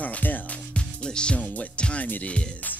Karl L. Let's show 'em what time it is.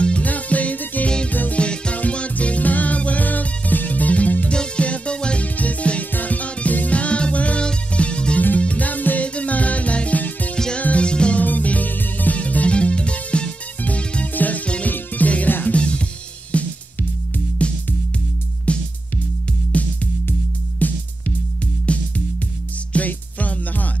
from the heart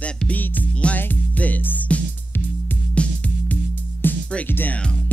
that beats like this. Break it down.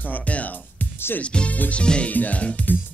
Karl L. So to speak, what you made of.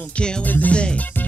don't care what they say.